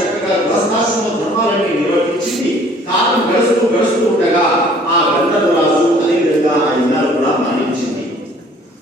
చక్కగా గృహస్థాశ్రమ ధర్మాలన్నీ నిర్వర్తించింది. కాలం గడుస్తూ గడుస్తూ ఉండగా ఆ గంధర్వ గంధర్వరాజు అదేవిధంగా ఆ ఇల్లాలు కూడా మరణించింది.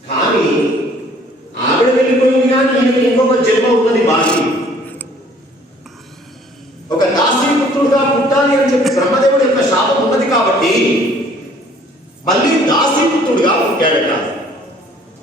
కానీ ఆవిడ వెళ్ళిపోయింది కానీ ఈయనకి ఇంకొక జన్మ ఉన్నది బాకీ ఒక దాసీ పుత్రుడుగా పుట్టాలి అని చెప్పి బ్రహ్మదేవుడి యొక్క శాపం ఉన్నది కాబట్టి మళ్ళీ దాసీపుత్రుడుగా పుట్టాడట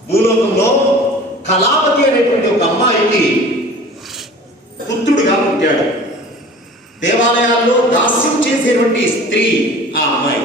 భూలోకంలో కళావతి అనేటువంటి ఒక అమ్మాయికి పుత్రుడిగా పుట్టాడు దేవాలయాల్లో దాస్యం చేసేటువంటి స్త్రీ ఆ అమ్మాయి.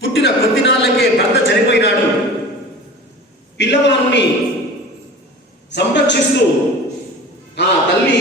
పుట్టిన కొద్ది నాళ్ళకే భర్త చనిపోయినాడు. పిల్లవాడిని సంరక్షిస్తూ ఆ తల్లి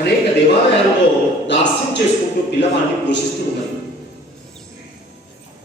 అనేక దేవాలయాల్లో దాస్యం చేసుకుంటూ పిల్లవాడిని పోషిస్తూ ఉన్నారు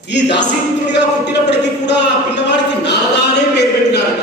ఈ దాసీపుత్రుడిగా పుట్టినప్పటికీ కూడా పిల్లవాడికి నారదా అనే పేరు పెట్టినారట.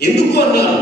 ఎందుకు అన్నారు?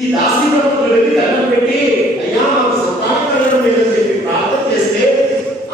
ఈ దాసీపుత్రులు వెళ్ళి దండం పెట్టి అయ్యా మాకు సంతాన కలగడం లేదని చెప్పి ప్రార్థన చేస్తే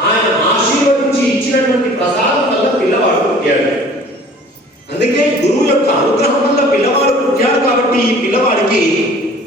ఆయన ఆశీర్వదించి ఇచ్చినటువంటి ప్రసాదం వల్ల పిల్లవాడు పుట్టాడు. అందుకే గురువు యొక్క అనుగ్రహం వల్ల పిల్లవాడు పుట్టాడు కాబట్టి ఈ పిల్లవాడికి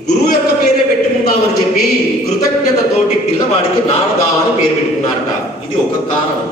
గురువు యొక్క పేరే పెట్టుకుందామని చెప్పి కృతజ్ఞతతోటి పిల్లవాడికి నారదా అని పేరు పెట్టుకున్నారట. ఇది ఒక కారణం.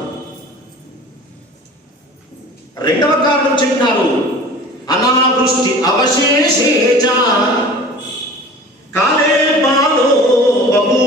రెండవ కారణం చెప్పినారు. అనావృష్టి అవశేషేచ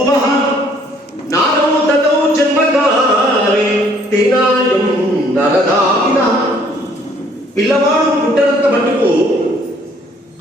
బభూవ నారో దదౌ తేనాయం నరదాపిన పిల్లవాడు పుట్టినంత మటుకు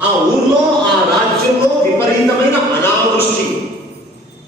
ఆ ఊర్లో ఆ రాజ్యంలో విపరీతమైన అనావృష్టి.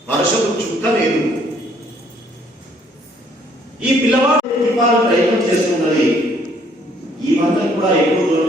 వర్షపు చుక్క లేదు. ఈ పిల్లవాడు దీపాలు ప్రయత్నం చేస్తున్నది ఈ మంత్రం కూడా ఎక్కువ దూరం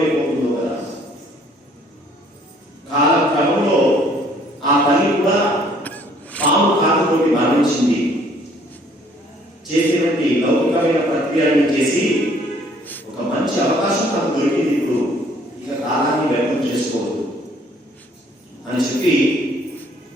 పాము భావించింది చేసినటువంటి లౌకికమైన ప్రక్రియను చేసి ఒక మంచి అవకాశం నాకు దొరికింది ఇప్పుడు. ఇక కాలాన్ని వ్యక్తం చేసుకోవద్దు. అని చెప్పి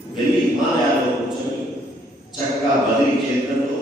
వెళ్ళి హిమాలయాల్లో కూర్చొని చక్కగా బదిలీ క్షేత్రంలో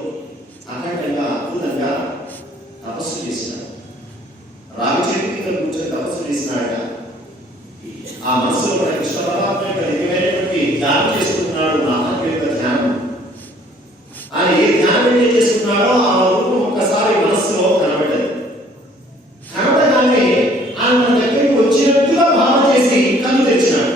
అఖండంగా అద్భుతంగా తపస్సు చేసినాడు. రావి చెట్టు కింద కూర్చొని తపస్సు చేసినాడట. ఆ మనసులో కృష్ణ పరమాత్మ యొక్క దివ్యమైనటువంటి ధ్యానం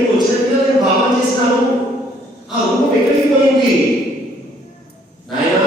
ఏమిటి వచ్చినట్టుగా నేను భావన చేసినాను ఆ రూపం ఎక్కడికి పోయింది నాయన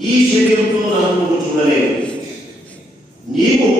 ఈ శరీరంతో నాకు నువ్వు చూడలేవు నీవు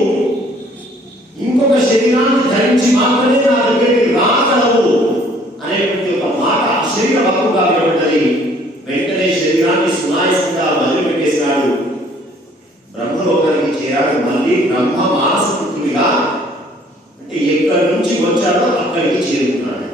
ఇంకొక శరీరాన్ని ధరించి మాత్రమే నా దగ్గరికి రాగలవు అనేటువంటి ఒక మాట శరీర వక్కుగా వినబడ్డది. వెంటనే శరీరాన్ని సునాయసంగా వదిలిపెట్టేశాడు. బ్రహ్మలోకానికి చేరాడు. మళ్ళీ బ్రహ్మ మానసపుత్రుడిగా అంటే ఎక్కడి నుంచి వచ్చాడో అక్కడికి చేరుకున్నాడు.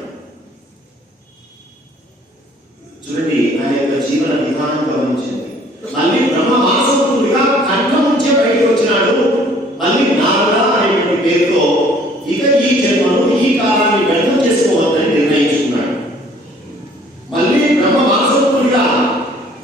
చూడండి ఆయన యొక్క జీవన విధానం గమనించండి. మళ్ళీ బ్రహ్మ మానసపుత్రుడిగా కంఠం నుంచే బయటకు వచ్చినాడు. మళ్ళీ నారద అనేటువంటి పేరుతో ఇక ఈ జన్మను ఈ కాలాన్ని వ్యర్థం చేసుకోవద్దని నిర్ణయించుకున్నాడు. మళ్ళీ బ్రహ్మ మానసపుత్రుడిగా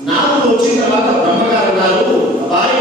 నారదు వచ్చిన తర్వాత బ్రహ్మగారు గారు అబ్బాయి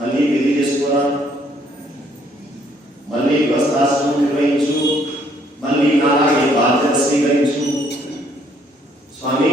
మళ్ళీ పెళ్ళి చేసుకోరా మళ్ళీ శాస్త్రం నిర్వహించు మళ్ళీ నాలాగే బాధ్యత స్వీకరించు. స్వామి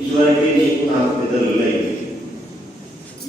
ఇదివరకే నీకు నాకు పెద్దలు లేదు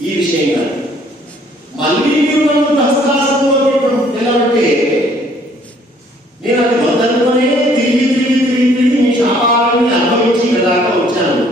ఈ విషయంగా మళ్ళీ మీరు నన్ను గృహస్థాశ్రమంలో నిలబెట్టే నేను అది వద్దనుకునే తిరిగి తిరిగి తిరిగి తిరిగి మీ శాపాలని అనుభవించి ఇలాగా వచ్చాను.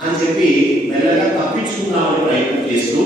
అని చెప్పి మెల్లగా తప్పించుకున్నామని ప్రయత్నం చేస్తూ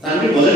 但这个